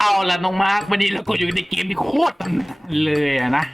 เอาละน้องมาร์ควันนี้เราก็อยู่ในเกมที่โคตรตำนานเลยอะนะ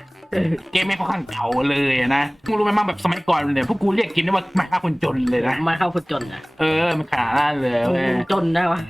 เกมไม่ค่อนข้างเก่าเลยอะนะมึงรู้ไหมมั่งแบบสมัยก่อนเนี่ยพวกกูเรียกเกมนี้ว่าหมายฆ่าคนจนเลยนะมาเข้าคนจนนะเออมันขนาดนั้นเลยกูเว้ย จนได้วะ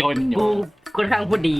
จนอยู่ กูค่อนข้างพูดดี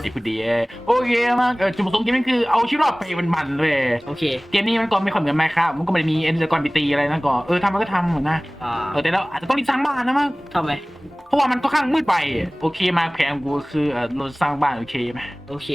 ไอ้ผู้ดีเอ้ยโอเคมากเออจุดประสงค์เกมนี้คือเอาชีวิตรอดไปมันๆเลย โอเค เกมนี้มันก็ไม่ค่อยเหมือนไมค์ครับ มันก็ไม่ได้มีเอ็นเดอร์กอนไปตีอะไรนั่นก็เออทำมันก็ทำเหมือนนะอ่าเออแต่เราอาจจะต้องรีบสร้างบ้านนะมั้งทำไม เพราะว่ามันก็ข้างมืดไป โอเคมาแผนกูคือเออเราสร้างบ้านโอเคไหมโอเค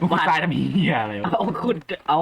กูตายทำเหี้ยอะไรวะเอาคุณเอา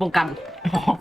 ป้องกัน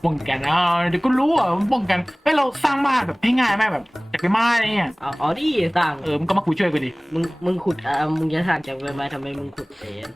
ป้องกันอ่าเดี๋ยวก็รู้อะมันป้องกันเฮ้ยเราสร้างบ้านแบบให้ง่ายไหมแบบจากใบไม้อะไรเงี้ยเอาเอาดิต่างเออมันก็มาคุยช่วยกูดิมึงมึงขุดอ่ามึงจะถางจากใบไม้ทำไมมึงขุดเอง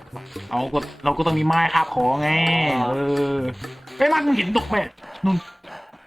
เอาก็เราก็ต้องมีไม้คาบของไงอ๋อเออเฮ้ยมันมึงเห็นตกไหมนุ่น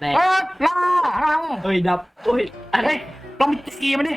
แต่เออล่าล่าเอ้ยดับโอ้ยอะไรเฮ้ยลองไปตีมันดิ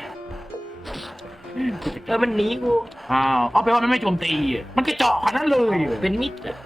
เออมันหนีกูอ้าวเอาไปนว่ามันไม่โจมตีอะมันกระเจาะขนาดนั้นเลยเป็นมิตรอะ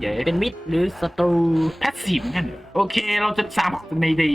เย้เป็นมิตรหรือศัตรูแพสซีฟเหมือนกันเหรอโอเค เราจะสร้างในดี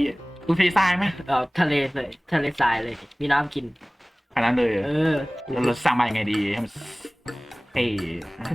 ดูเททรายไหมเออทะเลเลยทะเลทรายเลย มีน้ำกิน ขนาดนั้นเลยเหรอเออเราเราสร้างบ้านยังไงดีให้มันเอ้ยอ่า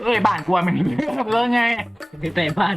เอ้ยบ้านกูว่ามันเลิกไงแต่บ้าน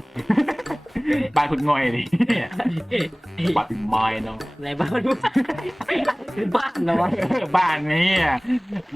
บ้านคุณง่อยดิบ้านเป็นไม้เนาะในบ้านเป็นบ้านแล้ววะบ้านนี้อะ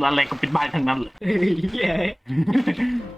อะไรก็เป็นบ้านทั้งนั้นเลยเฮ้ยเฮ้ย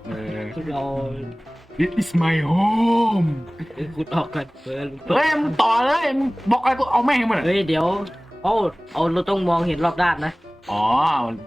เออเรา This is my home ขุดออกก่อนเปิดเฮ้ยมึงต่อเลยมึงบอกอะไรก็เอาแม่งให้หมดอะเฮ้ยเดี๋ยวเอาเอาเราต้องมองเห็นรอบด้านนะอ๋อ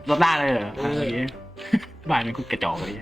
รถได้เลยเหรอ เออโอเคบ้านมันกูกระจอกเลย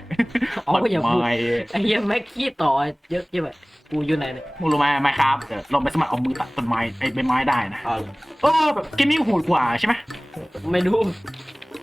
เอาอย่าพูดไม้ไอ้เหี้ยแม็กขี้ต่อเยอะใช่ไหมกูอยู่ไหนเนี่ยมึงรู้ไหมไหมครับเดี๋ยวลองไปสมัครเอามือตัดต้นไม้ไอ้ใบไม้ได้นะอ๋อเออแบบเกมนี้โหดกว่าใช่ไหมไม่รู้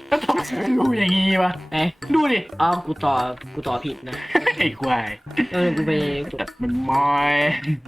แล้วทำไมดูอย่างงี้วะเอ้ยดูดิอ้าวกูต่อกูต่อผิดนะไอ้ควายเออกูไปตัดมันไม้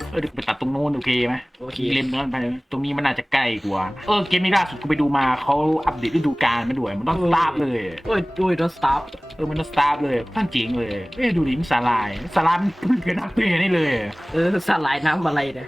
เออเดี๋ยวไปตัดตรงโน้นโอเคไหมโอเคเล่มนั้นไปตรงนี้มันน่าจะใกล้กว่าเออเกมนี้ล่าสุดกูไปดูมาเขาอัปเดตฤดูกาลมาด้วยมันต้องสตาร์ทเลยโอ้ยโอ้ยรถสตาร์ทเออมันต้องสตาร์ทเลยท่านเจ๋งเลยเอ้ยดูดิมันสลายสลายมันเกินนับเตือนนี่เลยเออสลายน้ำอะไรเนี่ย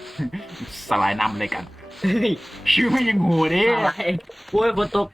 สลายน้ำอะไรกัน เฮ้ยชื่อไม่ยังโหดดิสลายโอ้ยฝนตก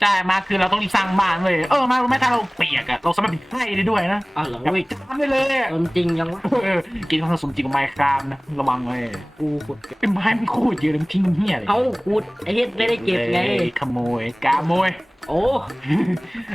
ใช่มาคือเราต้องรีบสร้างบ้านเลยเออมารู้ไหมถ้าเราเปียกอะเราสามารถปิดไฟได้ด้วยนะอ้าวเหรอแบบเว้ยจามได้เลยอะเออจริงยังวะเออกินของสมจริงของไมค์ครามนะระวังเลยกูขุดเป็นไม้มันโคตรเยอะเลยมันทิ้งเหี้ยเลยเอาขุดไอ้เฮ็ดไม่ได้เก็บไงอ้ยขโมยกาโมย โอ้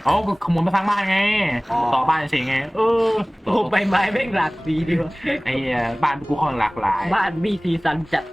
เอากูขโมยมาสร้างบ้านไงอ๋อ ต่อบ้านเฉยไง เออโอ้ใบไม้แม่งหลากสีดีวะไอ้เหี้ยบ้านกูค่อนข้างหลากหลายบ้านมีสีสันจัด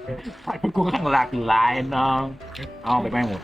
บ้านกูค่อนข้างหลากหลายน้องเอาไปไม่หมด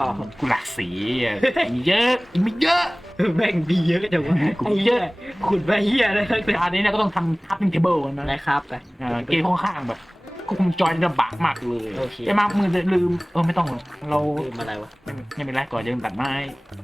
อ๋อกูหลากสีอะมีเยอะมีเยอะแม่งดีเยอะจังวะกูไอ้เยเหี้ยอะขุดไปเหี้ยอะไรทั้งแต่นั้นอันนี้เนี่ยก็ต้องทำทับเป็นเทเบิลนะนะครับไปเออเกมค่อนข้างแบบควบคุมจอยลำบากมากเลยโอเค ไอ้มากมือจะลืมเออไม่ต้องหรอกเราลืมอะไรวะไม่ไม่เป็นไรก่อนจะตัดไม้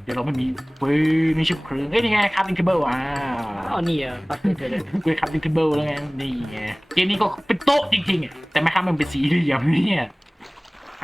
เดี๋ยวเราไม่มีปืนไม่ชุบเพลิงเอ้ยนี่ไงครับดิงเทเบิลอ่า อ๋อนี่อะปัดเธอเลยกูครับดิงเทเบิลแล้วไงนี่ไงเกมนี้ก็เป็นโต๊ะจริงๆอะแต่ไม่ครับมันเป็นสีเหลี่ยมเนี่ย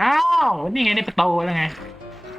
อ้าว นี่ไงนี่เป็นโต๊ะแล้วไง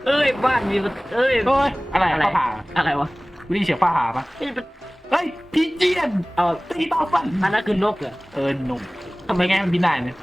เอ้ยบ้านมีเอ้ย เอ้ย อะไรอะไร ฟ้าผ่าอะไรวะกูได้ยินเสียงฟ้าผ่าปะนี่เป็นเฮ้ย พี่เจียนเอาตีต่อฟันอันนั้นคือนกเหรอเออหนุ่มทำไมไงมันบินได้เนี่ย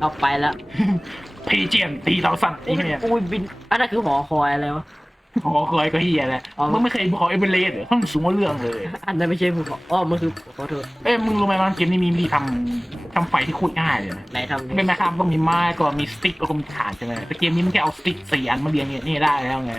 เอาไปแล้วพี่เจียนตีต่อฟันอุ้ไอ้ยเนี่ยอุ้ยบินอันนั้นคือหอคอยอะไรวะ หอคอยก็เฮียแหละอ๋อ มึงไม่เคยดูหอเอเวอเรสต์เหรอห้องสูงกว่าเรื่องเลย อันนั้นไม่ใช่ภูเขาอ๋อมันคือขอโทษเอ้ยมึงรู้ไหมว่าเกมนี้มีวิธีทำ ทำไฟที่โคตรง่ายเลยนะไหนทำเป็นไม้ครับต้องมีไม้ก็มีสติ๊กแล้วก็มีถ่านใช่ไหมแต่เกมนี้มันแค่เอาสติ๊กสี่อันมาเรียงเนี่ยนี่ได้แล้วไง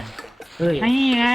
เฮ้ยนี่ไง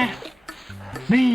นี่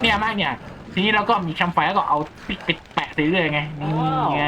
เนี่ยมากเนี่ยทีนี้เราก็มีแคมป์ไฟแล้วก็เอาปิดไปแปะเรื่อยๆไงนี่ไง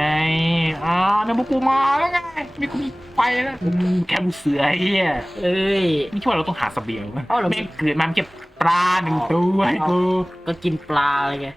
อ๋อเนี่ยบุกกูมาแล้วไงมีกูมีไฟแล้วอืมแคมป์เสือไอ้เฮียเอ้ยนี่คิดว่าเราต้องหาเสบียงมั้ยอ้าวเหรอแม่งเกิดมามันเก็บปลาหนึ่งตัวให้กูก็กินปลาอะไรไง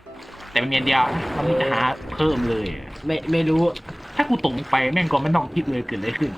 แต่มันเนียนเดียวเราไม่จะหาเพิ่มเลย ไม่ไม่รู้ ถ้ากูตกไปแม่งก็ไม่ต้องคิดเลยเกิดอะไรขึ้น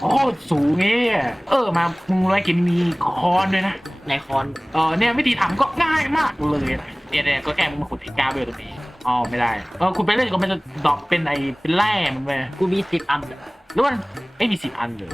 โคตรสูงเงี้ยเออมามึงรู้ไหมกินมีคอนด้วยนะในคอนเออเนี่ยวิธีทำก็ง่ายมากเลยเนี่ยเนี่ยก็แค่มึงมาขุดที่กาเบลตรงนี้อ๋อไม่ได้เออขุดไปเรื่อยก็มันจะดรอปเป็นไอเป็นแร่มันไปกูมีสิบอันอะหรือว่าไม่มีสิบอันเลย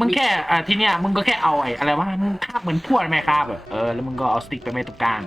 มึงแค่อ่าทีเนี้ยมึงก็แค่เอาไอ้อะไรวะมึงคาบเหมือนพวดไหมคาบอะเออแล้วมึงก็เอาสติ๊กไปไว้ตรงกลาง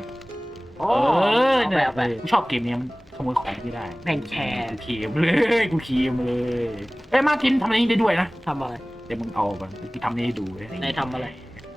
โอ้เออเอาเนี่ไปยเอาไปกูชอบเกมเนี้ยมัน ขโมยของที่ได้แม่งแชร์กูเคีมเลยกูเคีมเลยเอ้ยมากินทำอะไรนี่ได้ด้วยนะทำอะไร เดี๋ยวมึงเอาไปกูทำนี่ให้ดูเลยไหนทำอะไร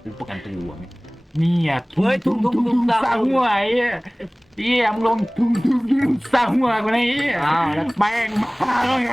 กูป้องกันตัวไงนี่อะเฮ้ยทุ่งทุ่งทุ่งสร้างหัวไอ้เหี้ยมึงลงทุ่งทุ่งทุ่งสร้างหัวกูนี่อ้าวแล้วแม่งมาแล้วไง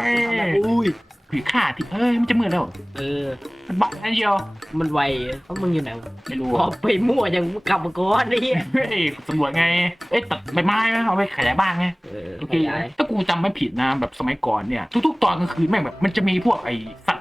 อุ้ย ผีข่าที่เอ้ยมันจะมืดแล้วเออ มันบ้าอันเดียวมันไวเพราะมึงอยู่ไหนวะไม่รู้พอไปมั่วยังกลับมาก่อนไอ้เหี้ยเฮ้ยสำรวจไง เอ้ยตัดใบไม้ไหมเอาไปขยายบ้านไงเออโอเคขยายถ้ากูจำไม่ผิดนะแบบสมัยก่อนเนี่ย ทุกๆ ตอนกลางคืนแม่งแบบมันจะมีพวกไอสัตว์ป่า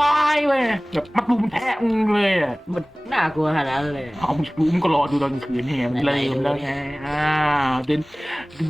ลายเว้ยแบบมัดลุมแทะมึงเลยอะมันน่ากลัวขนาดนั้นเลย เอามึงรู้มึงก็รอดูตอนกลางคืนนี่ไงมันเลยไหนๆมันเลยไงอ้าวเดิน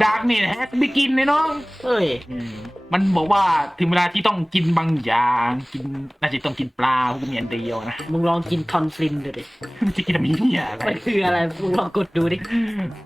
ดาร์กนี่แฮะไปกินเลยน้องเอ้ยอืมมันบอกว่าถึงเวลาที่ต้องกินบางอย่างกินน่าจะต้องกินปลาพวกมีอันเดียวนะมึงลองกินทอนซินดูดิ มันจะกินอะไรเนี่ยอะไรมันคืออะไรมึงลองกดดูดิ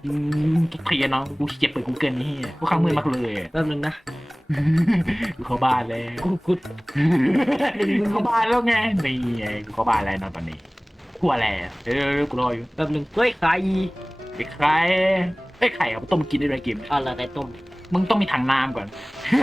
อืมทุกทีอะน้องกูขี้เกียจเปิดกูเกิลนี่กูข้างมือมากเลยแป๊บนึงนะกูเข้าบ้านแล้ว กูกูกูเข้าบ้านแล้วไงนี่ไงกูเข้าบ้านแล้วนอนตอนนี้กูอะไรอะเดี๋ยวๆกูรออยู่แป๊บนึงเฮ้ยขายอีไอ้ไข่ไอ้ไข่เอาไปต้มกินได้ไหมกิมเอาละไรต้มมึงต้องมีถังน้ำก่อน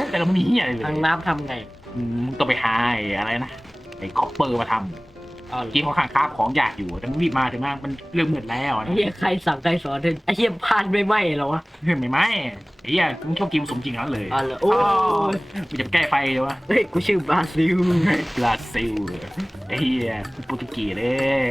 แต่เราไม่มีเหี้ยอะไรเลยทางน้ำทำไง อืมมึงต้องไปหาไอ้อะไรนะไอ้คอปเปอร์มาทำ เอาำละเกี้เขาข้างคาบของอยากอยู่แต่มึงรีบมาถึงมากมันเรื่องมืดแล้วไอ้นะเหี้ยใครสั่งใครสอนเธอไอ้เหี้ยพานไม่ไหมเหรอวะเฮ้ยไม่ไหมไอ้เหี้ยมึงชอบกินสมจริงแล้วเลยเอาละโอ้ยมึงจะไปแก้ไฟเลยวะเฮ้ยกูชื่อบราซิลบราซิลไอ้เหี้ยโปรตุเกสเลย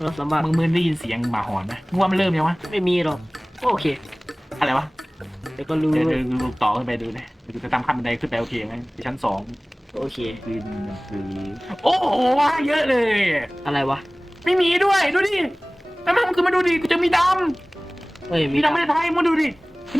เราสามารถมึงมึงได้ยินเสียงหมาหอนไหมมึงว่ามันเริ่มยังวะไม่มีหรอกโอเคอะไรวะ เดี๋ยวก็รู้เดี๋ยวเดี๋ยวดูต่อขึ้นไปดูนะเดี๋ยวกูจะตามขั้นบันไดขึ้นไปโอเคไหมไปชั้นสอง โอเคคืนคือโอ้โหว่าเยอะเลย อะไรวะไม่มีด้วย ดูดิแม่งมึงคือมาดูดิกูจะมีดเฮ้ยำมีมีดำไม่ได้ไทยมาดูดิ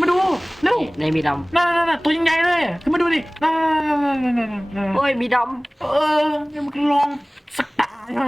มาดูเร็วในมีดนั่นนั่นนั่นตัวยังใหญ่เลยขึ้นมาดูดินั่นนั่นนั่นนั่นนั่นำเฮ้ยมีดเออเนี่ยมันลองสักตาใช่ไหม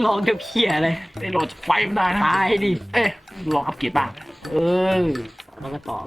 ำ ลองจะเพี้ยอะไรไอ้โหลดไฟมันได้นะตายดิเอ๊ะลองอัปเกรดบ้างเออแล้วก็ตอบ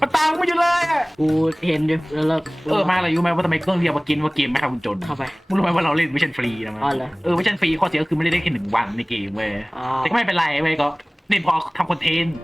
มันตามกูไม่อยู่เลยอะกูเห็นอยู่แล้วเราเออมาอะไรรู้ไหมว่าทำไมต้องเรียกว่าเกมว่าเกมไม่ครับคุณจนเข้าไป มึงรู้ไหมว่าเราเล่นไม่ใช่ฟรีนะมั้ยอ๋อเหรอ เออไม่ใช่ฟรีข้อเสียก็คือไม่ได้เล่นแค่หนึ่งวันในเกมเว้ยอ๋อแต่ก็ไม่เป็นไรเว้ยก็เล่นพอทำคอนเทนต์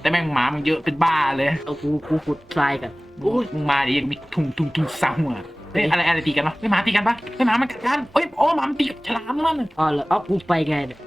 แต่แม่งหมามันเยอะเป็นบ้าเลยเอากูกูขุดทรายกันอุ้ยมึงมาดิมีทุงทุงทุงสามหัวเฮ้ยอะไรอะไรตีกันวะไม่หมาตีกันปะไม่หมามันกัดกันเอ้ยโอ้หมามันตีกับฉลามนั่นอ๋อเหรอเอากูไปไงเนี่ย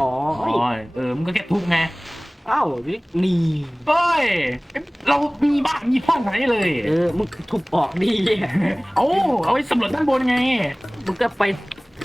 อ๋ออ๋อเออมึงก็แค่ทุบไงเอ้านี่เฮ้ย เรามีบ้านมีห้องไหนเลย เออมึงทุบออกดิเอาเอาไว้สำรวจด้านบนไงมึงก็ไป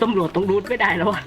สำรวจตรงนู้นไม่ได้แล้ววะ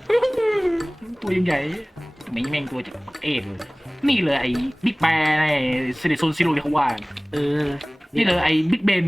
ตัวใหญ่ๆไม่แม่งตัวจากเอกเลยนี่เลยไอ้บิ๊กแบร์ไอ้เซเลโซนซิโร่ที่เขาว่าเออ นี่เลยไอ้บิ๊กเบน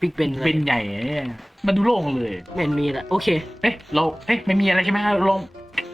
ปิ๊กเป็นอะไรเบนใหญ่เนี่ยมันดูโล่งเลยไม่เห็นมีละโอเคเฮ้ยเราเฮ้ยไม่มีอะไรใช่ไหมลอง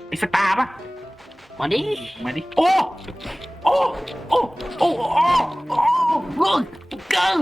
ไอ้สตาร์ปะ มาดิ มาดิ โอ้ โอ้ โอ้ โอ้ โอ้โอ้เกิน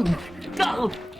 เกิน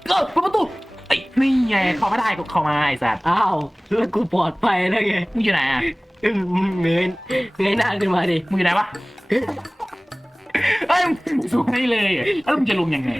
เกินเกินเปิดประตูไอ้ยนี่ไง เข้ามาได้ก็เข้ามาไอ้สัตว์อ้าวแล้วกูปลอดภัยแล้วไงมึงอยู่ไหนอะ อืมเงยเงยหน้าขึ้นมาดิ มึงอยู่ไหนวะ เอ้ยมึงสูงให้เลยอะแล้วมึงจะลงยังไง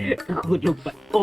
ขุดลงไปโอ้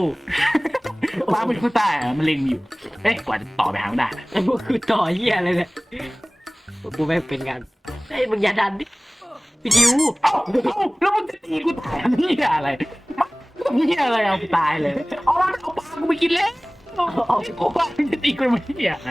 ฟ้าเป็นคู่ใต้อะมันเล็งอยู่ เอ๊ะกว่าจะต่อไปหามันได้ ไอ้พวกคือต่อเหี้ยอะไรเนี่ยกูไม่เป็นงาน ไอ้ยมึงอย่าดันดิพี่ดิวเอ้าเอ้าแล้วมึงจะตีกูตายนี่อะไรมันนี่อะไรเอากูตายเลยเอาละเอาปลากูไปกินแล้วเอากูว่ามึงจะตีกูไม่เหี้ยอะไร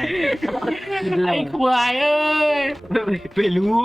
ไอ้ควายเอ้ยไม่ไม่ไม่รู้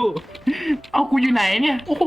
เอากูอยู่ไหนเนี่ย โอ้โห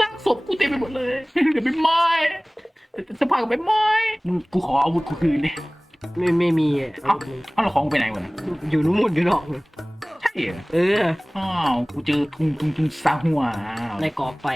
ซากศพกูเต็มไปหมดเลย เดี๋ยวไปไม้สภาพกับไปไม้มึงกูขออาวุธกูคืนดิไม่ไม่มีอะเอ้าเอาเราของกูไปไหนวะนะอยู่นู่นอยู่นอกนู่นใช่เหรอ เอออ้าวกูเจอทุงทุงทุงซาหัวอ้าวในกรอบไป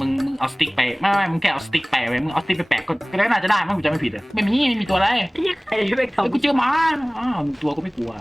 มึงมึงเอาสติ๊กไปไม่ไม่มึงแค่เอาสติ๊กไปไว้มึงเอาสติ๊กไปแปะก็ก็น่าจะได้มั้งกูจำไม่ผิดเลยไม่มีไม่มีตัวอะไรไอ้เหี้ยใครไม่ทเฮ้ยกูเจอหมาอ้าวตัวกูไม่กลัว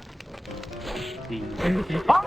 ดีอ้าว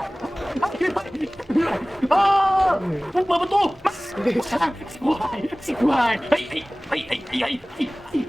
อ้าวมึงเปิดประตูมาสิวายสิวายเฮ้ยเฮ้ยเฮ้ยเฮ้ยเฮ้ยเฮ้ยเฮ้ย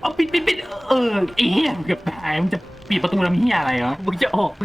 เอาปิดปิดปิดเออไอ้เหี้ยเกือบตายมันจะ ปิดประตูทำเหี้ยอะไรเหรอำมึงจะออกไป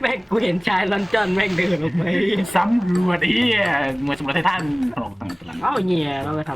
แม่งกูเห็นชายลอนจอนแม่งเดินออกไปสำรวจไอ้เหี้ยหน่วยสำรวจไททันลองตั้งตัวหลังเอ้าเงี้ยเราไปท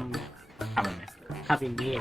ทำอะไรำทำอย่างนี้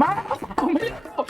มาเอาสาวไม่แล้ว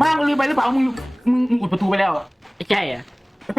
มามึงลืมไปหรือเปล่ามึงมึงมึงอุดประตูไปแล้วอะไม่ใช่อะ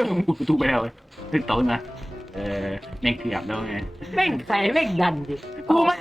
มึงอุดประตูไปแล้วเว้ยติดต่อขึ้นมาเอออแม่งเกือบแล้วไงแม่งใส่แม่งดันดิกูไม่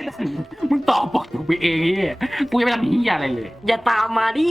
มึงตอบบอกกูไปเองไอ้เหี้ยกูยังไม่ทำเหี้ยอะไรเลย อย่าตามมาดิ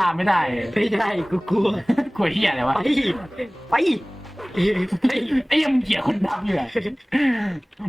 ตามไม่ได้ไม่ได้กูกลัวกลัวเหี้ยอะไรวะไปไปไปไอ้ยังมึงเกลียดคนดำอยู่อะ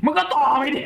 มึงก็ตอบไปดิ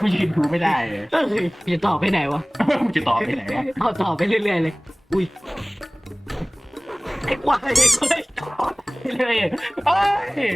กูยืนดูไม่ได้เลยเอ้ยจะต่อไปไหนวะมึงจะตอบไปไหนวะเอาต่อไปเรื่อยๆเลย อุ้ย ไอ้ควายไอ้ควายเลยเอ้ย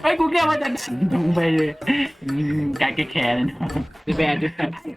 ไอ้กูแค่ว่าจะดูไปเลยอืมการแก้แค้นเลยนะแบด้วย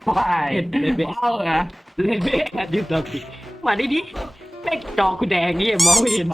ว้ายเลยเว้ยเอาเหรอเล่นแบนอยู่ตอนนี้มาดิดิแม่งจอกูแดงนี่มองไม่เห็น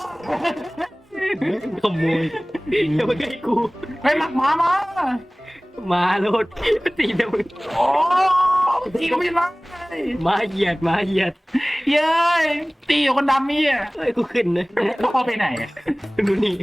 ขโมยอย่ามาใกล้กูไปหมักหมามามาโลดตีนะมึงโอ้ ตีก็ไม่ได้มาเหยียดมาเหยียดเย้ยตีกับคนดำนี่อะเฮ้ยกูขึ้นนะแล้วเขาไปไหนอะดูนี่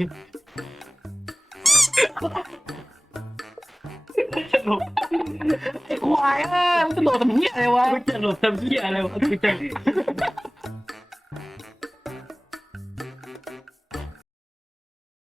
ไอ้ควายเอ้ยมันจะโดดทำเหี้ยอะไรวะ กูจะหลบทำเหี้ยอะไรวะกูจะ